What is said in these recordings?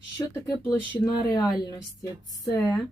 Що таке площина реальності? Це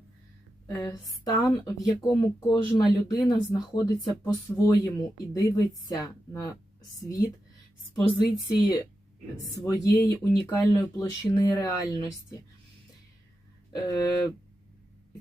е, стан, в якому кожна людина знаходиться по-своєму і дивиться на світ з позиції своєї унікальної площини реальності, Е,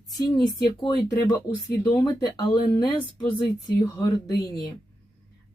цінність якої треба усвідомити, але не з позиції гордині,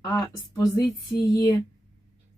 а з позиції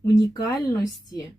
унікальності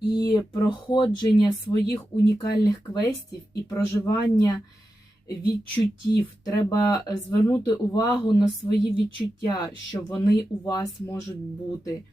і проходження своїх унікальних квестів і проживання відчуттів. Треба звернути увагу на свої відчуття, що вони у вас можуть бути.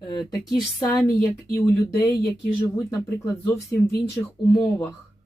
Е, Такі ж самі, як і у людей, які живуть, наприклад, зовсім в інших умовах.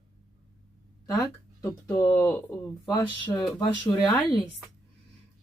Так? Тобто ваш, вашу реальність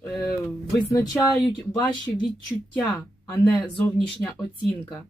е, визначають ваші відчуття, а не зовнішня оцінка.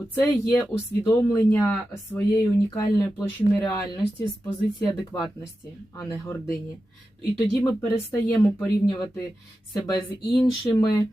Оце є усвідомлення своєї унікальної площини реальності з позиції адекватності, а не гордині. І тоді ми перестаємо порівнювати себе з іншими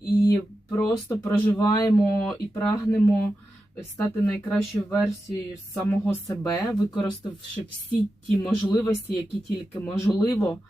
і просто проживаємо і прагнемо стати найкращою версією самого себе, використавши всі ті можливості, які тільки можливо,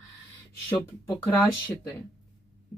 щоб покращити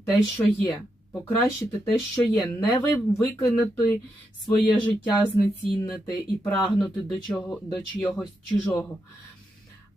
те, що є. Покращити те, що є, не ви викинути своє життя, знецінити і прагнути до чого до чогось чужого,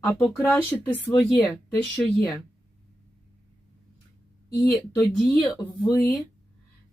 а покращити своє, те, що є. І тоді ви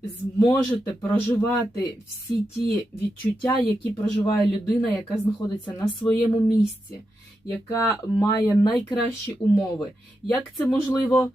зможете проживати всі ті відчуття, які проживає людина, яка знаходиться на своєму місці, яка має найкращі умови. Як це можливо,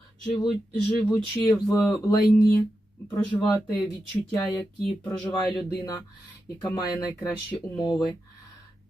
живучи в лайні, проживати відчуття, які проживає людина, яка має найкращі умови?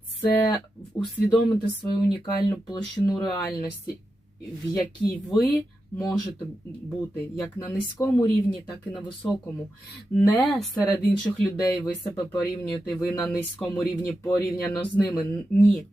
Це усвідомити свою унікальну площину реальності, в якій ви можете бути як на низькому рівні, так і на високому. Не серед інших людей ви себе порівнюєте, ви на низькому рівні порівняно з ними. Ні.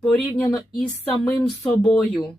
Порівняно із самим собою.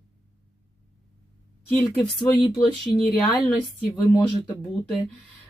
Тільки в своїй площині реальності ви можете бути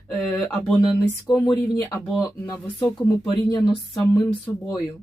е, або на низькому рівні, або на високому порівняно з самим собою.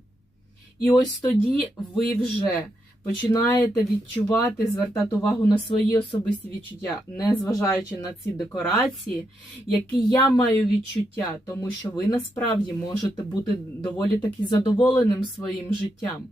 І ось тоді ви вже починаєте відчувати, звертати увагу на свої особисті відчуття, не зважаючи на ці декорації, які я маю відчуття, тому що ви насправді можете бути доволі таки задоволеним своїм життям.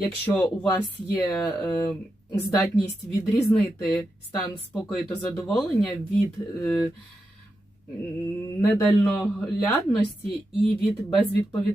Якщо у вас є е, здатність відрізнити стан спокою та задоволення від е, недальноглядності і від безвідповідальності.